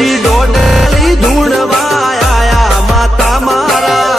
પછી દોડેલી ધૂણવા આયા માતા મારા.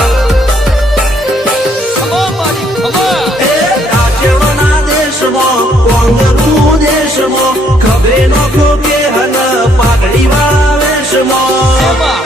ખમા મારી ખમા એ રાજ્યના દેશમાં કોંગનું દેશમાં ખભે નોખો કે હન પાઘડી વાવેશમાં એમાં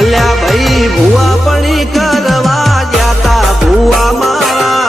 અલ્યા ભાઈ ભૂવા પણી કરવા ગયા તા ભૂવા મારા.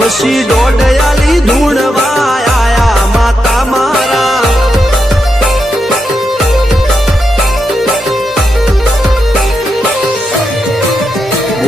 પછી દોડયાલી ધૂણવા આયા માતા મારા.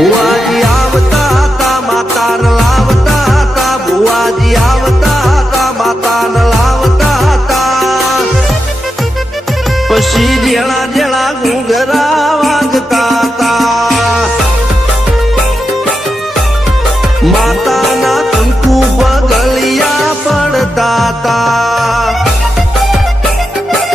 ભુવાજી આવતા હતા માતાને લાવતા હતા, ભુવાજી આવતા હતા માતાને લાવતા હતા. પછી જેણા જેણા ઘૂઘરા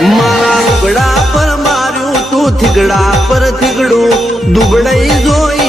મારા લુગડા પર માર્યું તું થીગડા પર થીગડું. દુબળઈ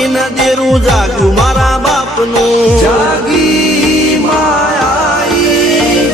ન દેરું જાગ્યું મારા બાપનું. જાગી માયાઈ.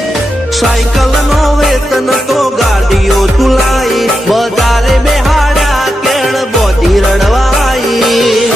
સાયકલ નો વેતન તો ગાડીઓ તુલાઈ બજારે બેહાડ્યા કેળ બોધી રડવાઈ.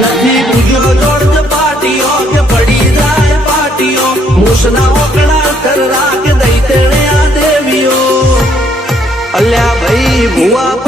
નથી બુજ્યો જોડ પાટીઓ કે પડી જાય પાટીઓ. મૂસના ઓકળા કર કે અલ્યા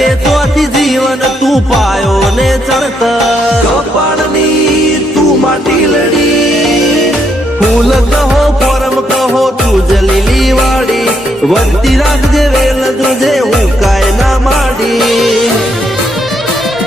ડગે તોથી જીવન તું પાયો ને ચણતર કપાળની તું માટી લડી. ફૂલ કહો પરમ કહો તું જ લીલી વાડી વધતી રાખજે વેલ જોજે હું કાય ના માડી.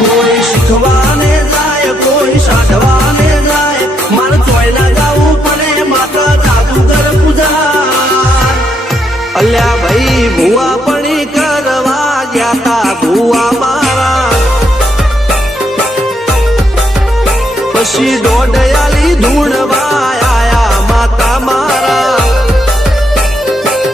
કોઈ શીખવાને જાય કોઈ સાધવાને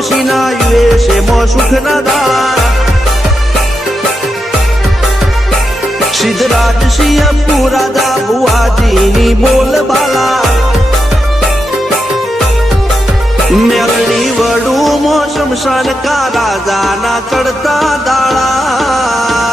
સોમશી ના યુએસે મો સુખ ના દાળા સિદ્ધરાજ સિંહ પુરાદા બુઆજીની બોલ બાલા. મેલડી વડું મો શમશાન કા રાજાના ચડતા દાળા